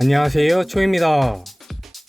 안녕하세요. 초입니다.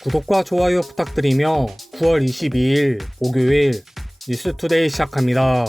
구독과 좋아요 부탁드리며 9월 22일 목요일 뉴스투데이 시작합니다.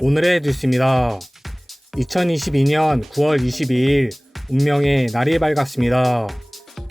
오늘의 뉴스입니다. 2022년 9월 22일 운명의 날이 밝았습니다.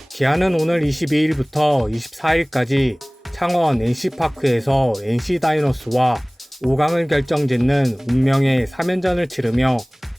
기한은 오늘 22일부터 24일까지 창원 NC파크에서 NC 다이노스와 5강을 결정짓는 운명의 3연전을 치르며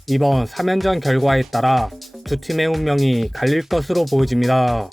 이번 3연전 결과에 따라 두 팀의 운명이 갈릴 것으로 보여집니다.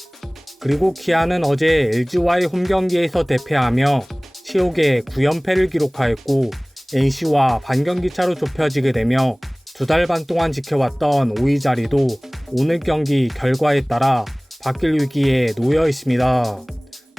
그리고 기아는 어제 LG와의 홈 경기에서 대패하며 치욕의 9연패를 기록하였고 NC와 반경기 차로 좁혀지게 되며 두 달 반 동안 지켜왔던 5위 자리도 오늘 경기 결과에 따라 바뀔 위기에 놓여 있습니다.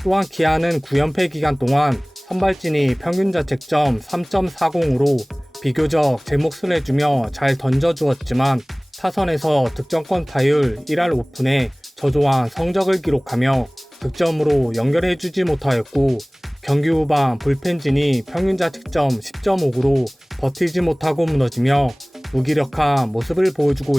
또한 기아는 9연패 기간 동안 선발진이 평균 자책점 3.40으로 비교적 제 몫을 해주며 잘 던져주었지만 타선에서 득점권 타율 1할 오픈에 저조한 성적을 기록하며 득점으로 연결해주지 못하였고 경기 후반 불펜진이 평균 자책점 10.5으로 버티지 못하고 무너지며 무기력한 모습을 보여주고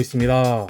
있습니다.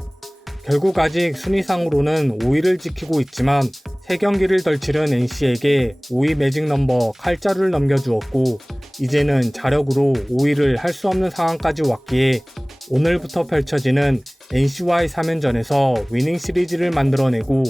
결국 아직 순위상으로는 5위를 지키고 있지만 3경기를 덜 치른 NC에게 5위 매직 넘버 칼자루를 넘겨주었고 이제는 자력으로 5위를 할 수 없는 상황까지 왔기에 오늘부터 펼쳐지는 NC와의 3연전에서 위닝 시리즈를 만들어내고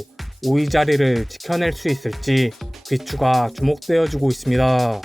5위 자리를 지켜낼 수 있을지 귀추가 주목되어주고 있습니다.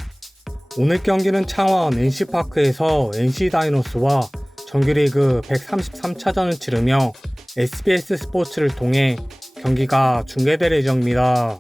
오늘 경기는 창원 NC파크에서 NC 다이노스와 정규리그 133차전을 치르며 SBS 스포츠를 통해 경기가 중계될 예정입니다.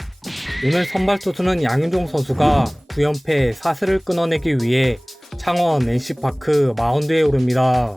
오늘 선발 투수는 양윤종 선수가 9연패 사슬을 끊어내기 위해 창원 NC파크 마운드에 오릅니다.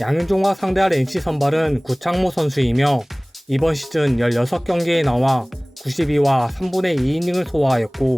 양윤종과 상대할 NC 선발은 구창모 선수이며 이번 시즌 16경기에 나와 92와 3분의 2이닝을 소화하였고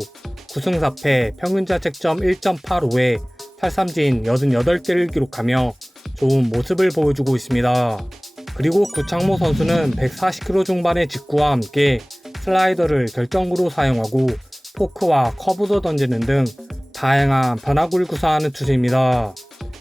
9승 4패 평균 자책점 1.85에 탈삼진 88개를 기록하며 좋은 모습을 보여주고 있습니다. 그리고 구창모 선수는 140km 중반의 직구와 함께 슬라이더를 결정구로 사용하고 포크와 커브도 던지는 등 다양한 변화구를 구사하는 투수입니다.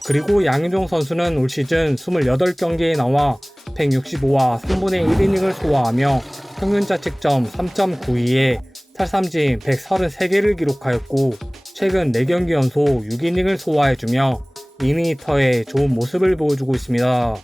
그리고 양윤종 선수는 올 시즌 28경기에 나와 165와 3분의 1이닝을 소화하며 평균 자책점 3.92에 탈삼진 133개를 기록하였고 최근 4경기 연속 6이닝을 소화해주며 2미터의 좋은 모습을 보여주고 있습니다.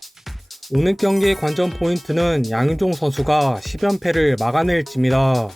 오늘 경기의 관전 포인트는 양윤종 선수가 10연패를 막아낼지입니다.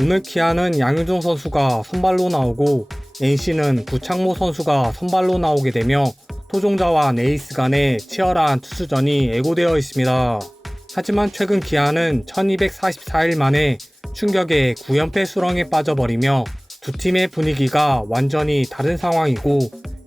오늘 키아는 양윤종 선수가 선발로 나오고 NC는 구창모 선수가 선발로 나오게 되며 토종자와 네이스 간의 치열한 투수전이 예고되어 있습니다. 하지만 최근 기아는 1244일 만에 충격의 9연패 수렁에 빠져버리며 두 팀의 분위기가 완전히 다른 상황이고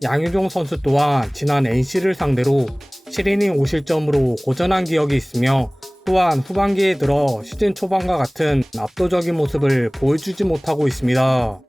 양윤종 선수 또한 지난 NC를 상대로 7이닝 5실점으로 고전한 기억이 있으며 또한 후반기에 들어 시즌 초반과 같은 압도적인 모습을 보여주지 못하고 있습니다.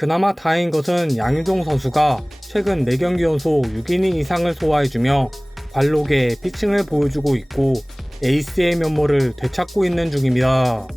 그나마 다행인 것은 양윤종 선수가 최근 4경기 연속 6이닝 이상을 소화해주며 관록의 피칭을 보여주고 있고 에이스의 면모를 되찾고 있는 중입니다.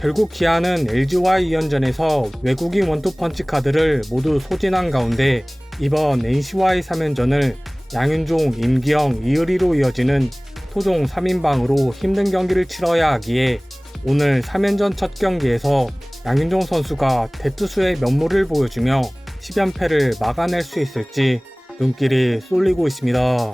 결국 기아는 LG와 2연전에서 외국인 원투펀치 카드를 모두 소진한 가운데 이번 NC와의 3연전을 양윤종, 임기영, 이의리로 이어지는 토종 3인방으로 힘든 경기를 치러야 하기에 오늘 3연전 첫 경기에서 양윤종 선수가 대투수의 면모를 보여주며 10연패를 막아낼 수 있을지 눈길이 쏠리고 있습니다.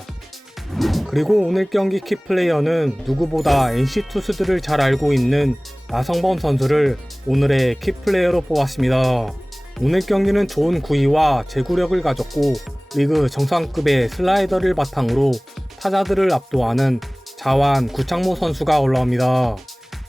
그리고 오늘 경기 키플레이어는 누구보다 NC 투수들을 잘 알고 있는 나성범 선수를 오늘의 키플레이어로 뽑았습니다. 오늘 경기는 좋은 구위와 제구력을 가졌고 리그 정상급의 슬라이더를 바탕으로 타자들을 압도하는 자완 구창모 선수가 올라옵니다.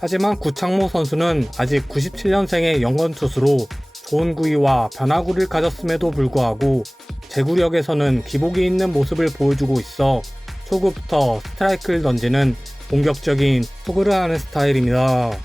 하지만 구창모 선수는 아직 97년생의 영건 투수로 좋은 구위와 변화구를 가졌음에도 불구하고 제구력에서는 기복이 있는 모습을 보여주고 있어 초구부터 스트라이크를 던지는 공격적인 투구를 하는 스타일입니다.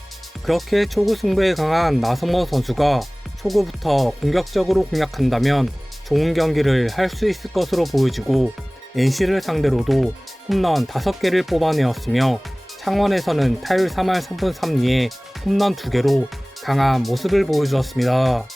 그렇게 초구 승부에 강한 나성모 선수가 초구부터 공격적으로 공략한다면 좋은 경기를 할 수 있을 것으로 보여지고 NC를 상대로도 홈런 5개를 뽑아내었으며 창원에서는 타율 3할 3분 3리에 홈런 2개로 강한 모습을 보여주었습니다.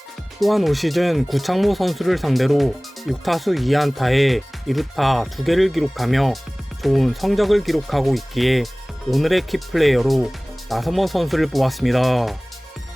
또한 올 시즌 구창모 선수를 상대로 6타수 2안타에 2루타 2개를 기록하며 좋은 성적을 기록하고 있기에 오늘의 키플레이어로 나성원 선수를 뽑았습니다.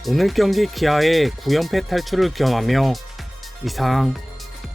오늘 경기 기아의 9연패 탈출을 기원하며 이상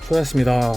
소였습니다.